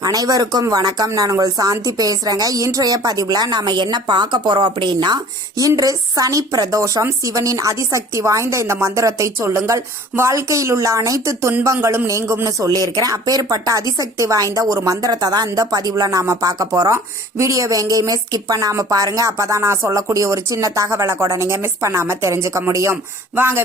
அனைவருக்கும் வணக்கம். நான் உங்கள் சாந்தி பேசுறேங்க. இன்றைய பதிவுல நாம என்ன பார்க்க போறோம் அப்படின்னா இன்று சனி பிரதோஷம். சிவனின் அதிசக்தி வாய்ந்த இந்த மந்திரத்தை சொல்லுங்கள். வாழ்க்கையில் உள்ள அனைத்து துன்பங்களும் நீங்கும்னு சொல்லியிருக்கிறேன். அப்பேற்பட்ட அதிசக்தி வாய்ந்த ஒரு மந்திரத்தை தான் இந்த பதிவுல நாம பார்க்க போறோம். வீடியோவை எங்கேயுமே ஸ்கிப் பண்ணாம பாருங்க. அப்பதான் நான் சொல்லக்கூடிய ஒரு சின்ன தகவலை கூட நீங்க மிஸ் பண்ணாம தெரிஞ்சுக்க முடியும். வாங்க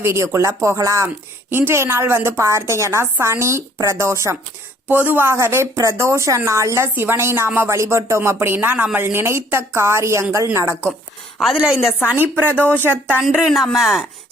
வீடியோக்குள்ள போகலாம். இன்றைய நாள் வந்து பார்த்தீங்கன்னா சனி பிரதோஷம். பொதுவாகவே பிரதோஷ நாளில் சிவனை நாம வழிபட்டோம் அப்படின்னா நம்ம நினைத்த காரியங்கள் நடக்கும். அதில் இந்த சனி பிரதோஷத்தன்று நம்ம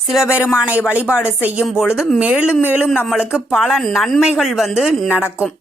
சிவபெருமானை வழிபாடு செய்யும் பொழுது மேலும் மேலும் நம்மளுக்கு பல நன்மைகள் வந்து நடக்கும்.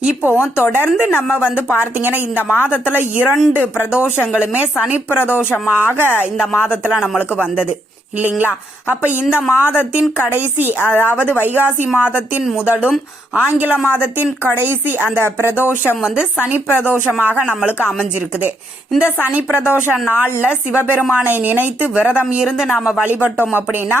இப்போ தொடர்ந்து நம்ம வந்து பார்த்தீங்கன்னா இந்த மாதத்துல இரண்டு பிரதோஷங்களுமே சனி பிரதோஷமாக இந்த மாதத்துல நம்மளுக்கு வந்தது. இல்லைங்களா? அப்ப இந்த மாதத்தின் கடைசி அதாவது வைகாசி மாதத்தின் முதலும் ஆங்கில மாதத்தின் கடைசி அந்த பிரதோஷம் வந்து சனி பிரதோஷமாக நம்மளுக்கு அமைஞ்சிருக்குது. இந்த சனி பிரதோஷ நாள்ல சிவபெருமானை நினைத்து விரதம் இருந்து நாம வழிபட்டோம் அப்படின்னா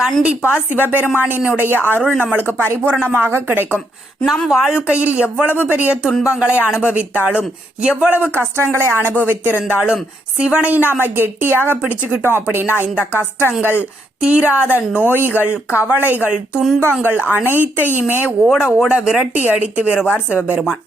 கண்டிப்பா சிவபெருமானினுடைய அருள் நம்மளுக்கு பரிபூரணமாக கிடைக்கும். நம் வாழ்க்கையில் எவ்வளவு பெரிய துன்பங்களை அனுபவித்தாலும் எவ்வளவு கஷ்டங்களை அனுபவித்திருந்தாலும் சிவனை நாம கெட்டியாக பிடிச்சுக்கிட்டோம் அப்படின்னா இந்த கஷ்டம் கஷ்டங்கள் தீராத நோய்கள் கவலைகள் துன்பங்கள் அனைத்தையுமே ஓட ஓட விரட்டி அடித்து வருவார் சிவபெருமான்.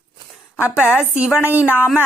அப்ப சிவனை நாம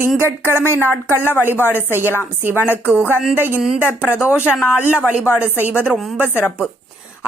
திங்கட்கிழமை நாட்கள்ல வழிபாடு செய்யலாம். சிவனுக்கு உகந்த இந்த பிரதோஷ நாள்ல வழிபாடு செய்வது ரொம்ப சிறப்பு.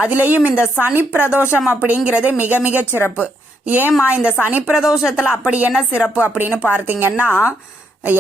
அதுலேயும் இந்த சனி பிரதோஷம் அப்படிங்கிறது மிக மிக சிறப்பு. ஏமா இந்த சனி பிரதோஷத்துல அப்படி என்ன சிறப்பு அப்படின்னு பார்த்தீங்கன்னா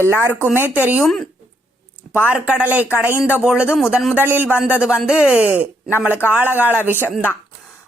எல்லாருக்குமே தெரியும் பார்க்கடலை கடைந்த பொழுது முதன் முதலில் வந்தது வந்து நம்மளுக்கு ஆழகால விஷம்தான்.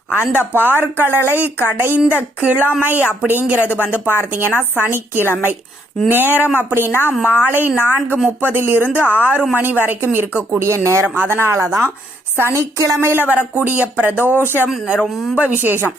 அந்த பார்க்கடலை கடைந்த கிழமை அப்படிங்கிறது வந்து பார்த்தீங்கன்னா சனிக்கிழமை. நேரம் அப்படின்னா மாலை நான்கு முப்பதில் இருந்து ஆறு மணி வரைக்கும் இருக்கக்கூடிய நேரம். அதனால தான் சனிக்கிழமையில வரக்கூடிய பிரதோஷம் ரொம்ப விசேஷம்.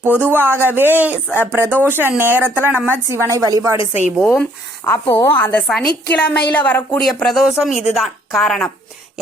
பொதுவாகவே பிரதோஷ நேரத்துல நம்ம சிவனை வழிபாடு செய்வோம். அப்போ அந்த சனிக்கிழமையில வரக்கூடிய பிரதோஷம் இதுதான் காரணம்.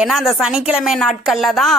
ஏன்னா அந்த சனிக்கிழமை நாட்களில் தான்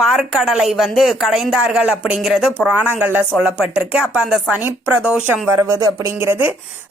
பார்க்கடலை வந்து கடைந்தார்கள் அப்படிங்கிறது புராணங்களில் சொல்லப்பட்டிருக்கு. அப்போ அந்த சனி பிரதோஷம் வருவது அப்படிங்கிறது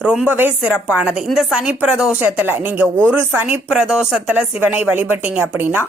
ரொம்பவே சிறப்பானது. இந்த சனி பிரதோஷத்தில் நீங்கள் ஒரு சனி பிரதோஷத்தில் சிவனை வழிபட்டீங்க அப்படின்னா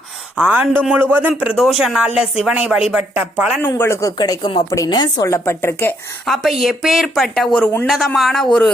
ஆண்டு முழுவதும் பிரதோஷ நாளில் சிவனை வழிபட்ட பலன் உங்களுக்கு கிடைக்கும் அப்படின்னு சொல்லப்பட்டிருக்கு. அப்போ எப்பேற்பட்ட ஒரு உன்னதமான ஒரு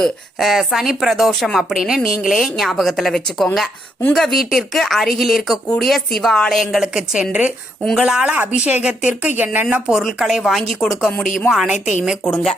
சனி பிரதோஷம் அப்படின்னு நீங்களே ஞாபகத்தில் வச்சுக்கோங்க. உங்கள் வீட்டிற்கு அருகில் இருக்கக்கூடிய சிவாலயங்களுக்கு சென்று உங்களால் அபிஷேகத்திற்கு என்னென்ன பொருட்களை வாங்கி கொடுக்க முடியுமோ அனைத்தையுமே கொடுங்க.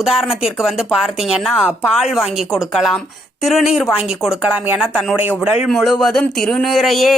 உதாரணத்திற்கு வந்து பார்த்தீங்கன்னா பால் வாங்கி கொடுக்கலாம் திருநீர் வாங்கி கொடுக்கலாம் ஏன்னா தன்னுடைய உடல் முழுவதும் திருநீரையே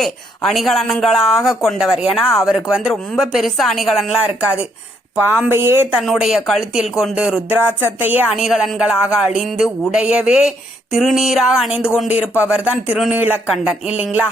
அணிகலன்களாக கொண்டவர். ஏன்னா அவருக்கு வந்து ரொம்ப பெருசாக அணிகலன்லாம் இருக்காது. பாம்பையே தன்னுடைய கழுத்தில் கொண்டு ருத்ராட்சத்தையே அணிகலன்களாக அழிந்து உடையவே திருநீராக அணிந்து கொண்டு இருப்பவர் தான் திருநீலக்கண்டன் இல்லைங்களா?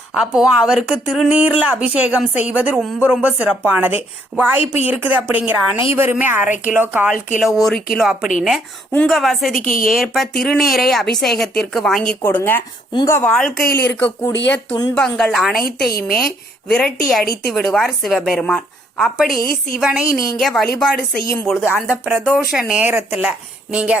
அப்போ அவருக்கு திருநீர்ல அபிஷேகம் செய்வது ரொம்ப ரொம்ப சிறப்பானது. வாய்ப்பு இருக்குது அப்படிங்கிற அனைவருமே அரை கிலோ கால் கிலோ ஒரு கிலோ அப்படின்னு உங்க வசதிக்கு ஏற்ப திருநீரை அபிஷேகத்திற்கு வாங்கி கொடுங்க. உங்க வாழ்க்கையில் இருக்கக்கூடிய துன்பங்கள் அனைத்தையுமே விரட்டி அடித்து விடுவார் சிவபெருமான். அப்படி சிவனை நீங்க வழிபாடு செய்யும் பொழுது அந்த பிரதோஷ நேரத்துல நீங்க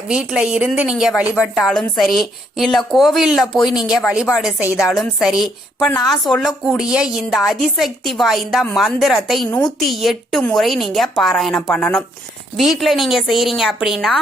வீட்டில் இருந்து நீங்க வழிபட்டாலும் சரி இல்ல கோவிலில் போய் நீங்க வழிபாடு செய்தாலும் சரி இப்ப நான் சொல்லக்கூடிய இந்த அதிசக்தி வாய்ந்த மந்திரத்தை நூத்தி எட்டு முறை நீங்க பாராயணம் பண்ணணும். வீட்டில் நீங்க செய்றீங்க அப்படின்னா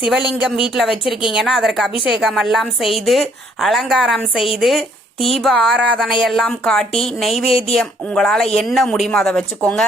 சிவலிங்கம் வீட்டில் வச்சிருக்கீங்கன்னா அதற்கு அபிஷேகம் எல்லாம் செய்து அலங்காரம் செய்து தீப ஆராதனையெல்லாம் காட்டி நெய்வேத்தியம் உங்களால் என்ன முடியுமோ அதை வச்சுக்கோங்க.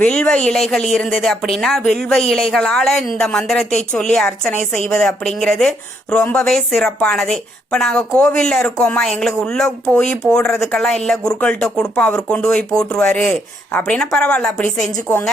வில்வ இலைகள் இருந்தது அப்படின்னா வில்வ இலைகளால் இந்த மந்திரத்தை சொல்லி அர்ச்சனை செய்வது அப்படிங்கிறது ரொம்பவே சிறப்பானது. இப்போ நாங்கள் கோவிலில் இருக்கோமா எங்களுக்கு உள்ளே போய் போடுறதுக்கெல்லாம் இல்லை குருக்கள்கிட்ட கொடுப்போம் அவர் கொண்டு போய் போட்டுருவாரு. அப்படின்னா பரவாயில்ல அப்படி செஞ்சுக்கோங்க.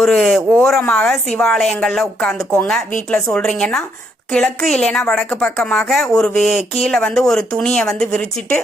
ஒரு ஓரமாக சிவாலயங்களில் உட்காந்துக்கோங்க. வீட்டில் சொல்கிறீங்கன்னா கிழக்கு இல்லைன்னா வடக்கு பக்கமாக ஒரு கீழே வந்து ஒரு துணியை வந்து விரிச்சிட்டு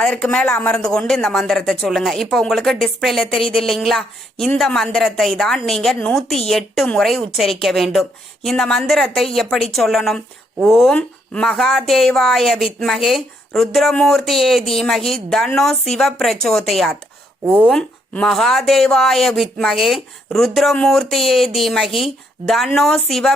அதற்கு மேலே அமர்ந்து கொண்டு இந்த மந்திரத்தை சொல்லுங்க. இப்போ உங்களுக்கு டிஸ்பிளேல தெரியுது இல்லைங்களா? இந்த மந்திரத்தை தான் நீங்க நூத்தி எட்டு முறை உச்சரிக்க வேண்டும். இந்த மந்திரத்தை எப்படி சொல்லணும்? ஓம் மகாதேவாய வித்மகே ருத்ரமூர்த்தியே தீமகி தன்னோ சிவ பிரச்சோதயாத். ஓம் மகாதேவாய வித்மகே ருத்ரமூர்த்தியே தீமகி தன்னோ சிவ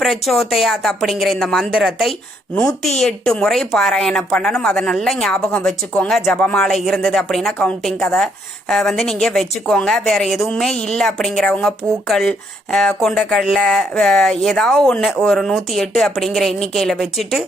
பிரச்சோதயாத் அப்படிங்கிற இந்த மந்திரத்தை நூற்றி எட்டு முறை பாராயணம் பண்ணணும். அதை நல்லா ஞாபகம் வச்சுக்கோங்க. ஜபமாலை இருந்தது அப்படின்னா கவுண்டிங் கதை வந்து நீங்கள் வச்சுக்கோங்க. வேற எதுவுமே இல்லை அப்படிங்கிறவங்க பூக்கள் கொண்டக்கடலை ஏதாவது ஒன்று ஒரு நூற்றி எட்டு அப்படிங்கிற எண்ணிக்கையில் வச்சுட்டு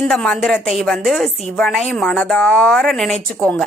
இந்த மந்திரத்தை வந்து சிவனை மனதார நினைச்சுக்கோங்க.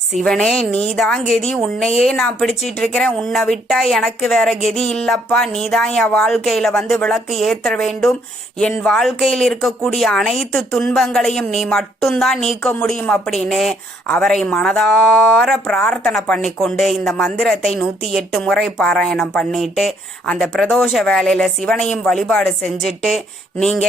சிவனே நீதான் கெதி. உன்னையே நான் பிடிச்சிட்டு இருக்கிறேன் உன்னை விட்டா எனக்கு வேற கெதி இல்லப்பா. நீதான் என் வாழ்க்கையில வந்து விளக்கு ஏற்ற வேண்டும். என் வாழ்க்கையில் இருக்கக்கூடிய அனைத்து துன்பங்களையும் நீ மட்டும்தான் நீக்க முடியும் அப்படின்னு அவரை மனதார பிரார்த்தனை பண்ணிக்கொண்டு இந்த மந்திரத்தை நூற்றி எட்டு முறை பாராயணம் பண்ணிட்டு அந்த பிரதோஷ வேலையில சிவனையும் வழிபாடு செஞ்சுட்டு நீங்க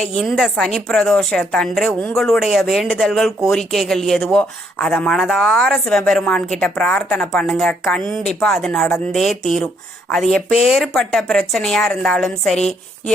இந்த சனி பிரதோஷத்தன்று உங்களுடைய வேண்டுதல்கள் கோரிக்கைகள் எதுவோ அதை மனதார சிவபெருமான் கிட்ட பிரார்த்தனை பண்ணுங்க. கண்டிப்பா அது நடந்தே தீரும். அது எப்பேற்பட்ட பிரச்சனையா இருந்தாலும் சரி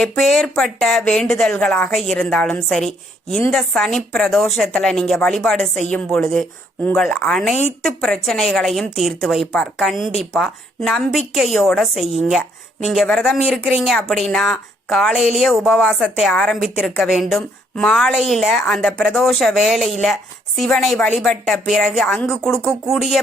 எப்பேற்பட்ட வேண்டுதல்களாக இருந்தாலும் சரி இந்த சனி பிரதோஷத்துல நீங்க வழிபாடு செய்யும் பொழுது உங்கள் அனைத்து பிரச்சனைகளையும் தீர்த்து வைப்பார். கண்டிப்பா நம்பிக்கையோட செய்யுங்க. நீங்க விரதம் இருக்கிறீங்க அப்படின்னா காலையிலேயே உபவாசத்தை ஆரம்பித்திருக்க வேண்டும். மாலையில அந்த பிரதோஷ வேளையில சிவனை வழிபட்ட பிறகு அங்கு கொடுக்கக்கூடிய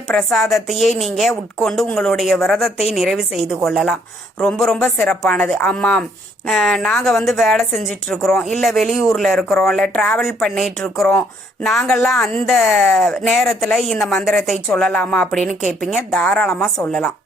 பிரசாதத்தையே நீங்க உட்கொண்டு உங்களுடைய விரதத்தை நிறைவு செய்து கொள்ளலாம். ரொம்ப ரொம்ப சிறப்பானது. ஆமாம் நாங்கள் வந்து வேலை செஞ்சிட்டு இருக்கிறோம் வெளியூரில் வெளியூர்ல இருக்கிறோம். இல்லை டிராவல் பண்ணிட்டு இருக்கிறோம் நாங்கெல்லாம் அந்த நேரத்தில் இந்த மந்திரத்தை சொல்லலாமா அப்படின்னு கேட்பீங்க தாராளமாக சொல்லலாம்.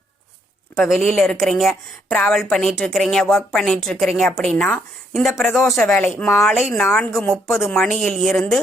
இப்போ வெளியில் இருக்கிறீங்க ட்ராவல் பண்ணிகிட்ருக்கிறீங்க ஒர்க் பண்ணிகிட்ருக்கிறீங்க அப்படின்னா இந்த பிரதோஷ வேலை மாலை நான்கு முப்பது மணியில் இருந்து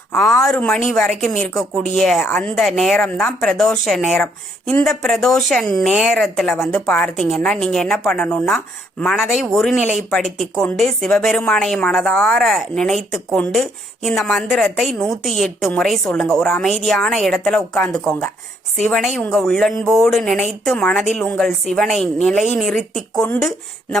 ஆறு மணி வரைக்கும் இருக்கக்கூடிய அந்த நேரம் தான் பிரதோஷ நேரம். இந்த பிரதோஷ நேரத்தில் வந்து பார்த்தீங்கன்னா நீங்கள் என்ன பண்ணணும்னா மனதை ஒருநிலைப்படுத்தி கொண்டு சிவபெருமானை மனதார நினைத்து கொண்டு இந்த மந்திரத்தை நூற்றி எட்டு முறை சொல்லுங்கள் ஒரு அமைதியான இடத்துல உட்காந்துக்கோங்க சிவனை உங்கள் உள்ளன்போடு நினைத்து மனதில் உங்கள் சிவனை நிலைநிறுத்தி கொண்டு இந்த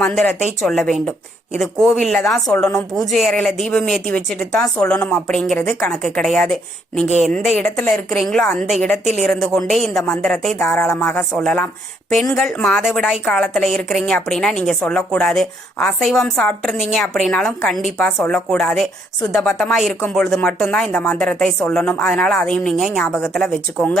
மந்திரத்தை சொல்ல வேண்டும். இது கோவிலில் தான் சொல்லணும் பூஜை அறையில் தீபம் ஏற்றி வச்சுட்டு தான் சொல்லணும் அப்படிங்கிறது கணக்கு கிடையாது. நீங்கள் எந்த இடத்துல இருக்கிறீங்களோ அந்த இடத்தில் இருந்து கொண்டே இந்த மந்திரத்தை தாராளமாக சொல்லலாம். பெண்கள் மாதவிடாய் காலத்தில் இருக்கிறீங்க அப்படின்னா நீங்கள் சொல்லக்கூடாது. அசைவம் சாப்பிட்ருந்தீங்க அப்படின்னாலும் கண்டிப்பாக சொல்லக்கூடாது. சுத்தபத்தமாக இருக்கும் பொழுது மட்டும்தான் இந்த மந்திரத்தை சொல்லணும். அதனால் அதையும் நீங்கள் ஞாபகத்தில் வச்சுக்கோங்க.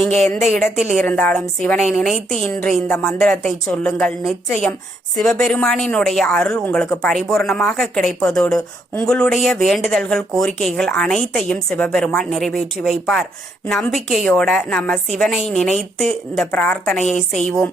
நீங்கள் எந்த இடத்தில் இருந்தாலும் சிவனை நினைத்து இன்று இந்த மந்திரத்தை சொல்லுங்கள். நிச்சயம் சிவபெருமானினுடைய அருள் உங்களுக்கு உங்களுக்கு பரிபூர்ணமாக கிடைப்பதோடு உங்களுடைய வேண்டுதல்கள் கோரிக்கைகள் அனைத்தையும் சிவபெருமான் நிறைவேற்றி வைப்பார். நம்பிக்கையோட நம்ம சிவனை நினைத்து இந்த பிரார்த்தனையை செய்வோம்.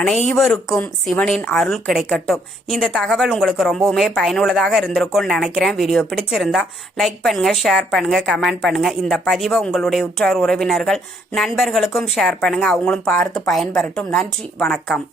அனைவருக்கும் சிவனின் அருள் கிடைக்கட்டும். இந்த தகவல் உங்களுக்கு ரொம்பவுமே பயனுள்ளதாக இருந்திருக்கும்னு நினைக்கிறேன். வீடியோ பிடிச்சிருந்தா லைக் பண்ணுங்க ஷேர் பண்ணுங்க கமெண்ட் பண்ணுங்க. இந்த பதிவை உங்களுடைய உற்றார் உறவினர்கள் நண்பர்களுக்கும் ஷேர் பண்ணுங்க. அவங்களும் பார்த்து பயன்பெறட்டும். நன்றி வணக்கம்.